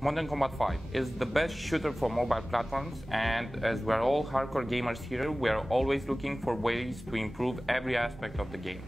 Modern Combat 5 is the best shooter for mobile platforms and as we're all hardcore gamers here, we're always looking for ways to improve every aspect of the game.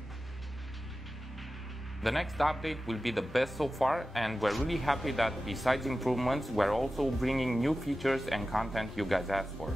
The next update will be the best so far and we're really happy that besides improvements, we're also bringing new features and content you guys asked for.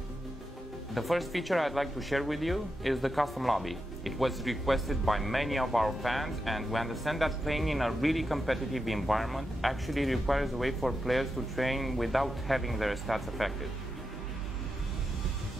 The first feature I'd like to share with you is the custom lobby. It was requested by many of our fans and we understand that playing in a really competitive environment actually requires a way for players to train without having their stats affected.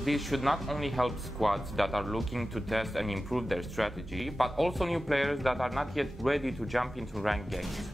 This should not only help squads that are looking to test and improve their strategy, but also new players that are not yet ready to jump into ranked games.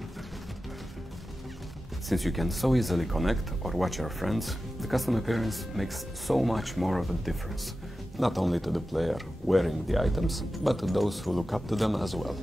Since you can so easily connect or watch your friends, the custom appearance makes so much more of a difference, not only to the player wearing the items, but to those who look up to them as well.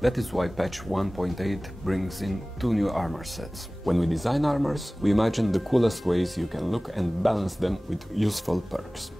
That is why patch 1.8 brings in two new armor sets. When we design armors, we imagine the coolest ways you can look and balance them with useful perks.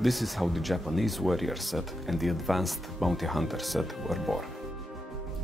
This is how the Japanese warrior set and the advanced bounty hunter set were born.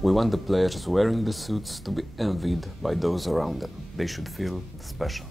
We want the players wearing the suits to be envied by those around them. They should feel special.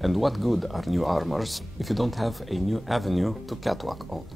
And what good are new armors if you don't have a new avenue to catwalk on?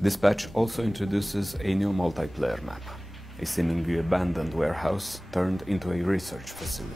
This patch also introduces a new multiplayer map, a seemingly abandoned warehouse turned into a research facility.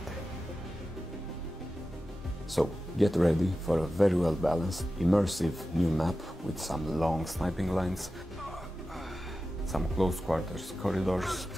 So, get ready for a very well balanced, immersive new map with some long sniping lines some close quarters corridors,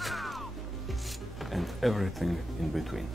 and everything in between.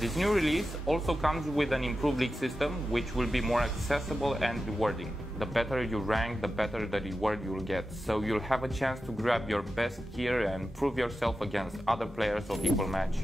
This new release also comes with an improved league system, which will be more accessible and rewarding. The better you rank, the better the reward you'll get. So you'll have a chance to grab your best gear and prove yourself against other players of equal match.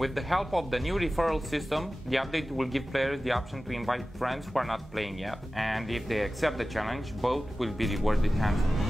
With the help of the new referral system, the update will give players the option to invite friends who are not playing yet, and if they accept the challenge, both will be rewarded handsomely.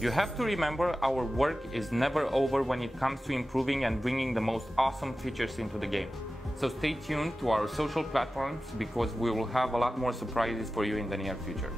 You have to remember our work is never over when it comes to improving and bringing the most awesome features into the game. So stay tuned to our social platforms because we will have a lot more surprises for you in the near future.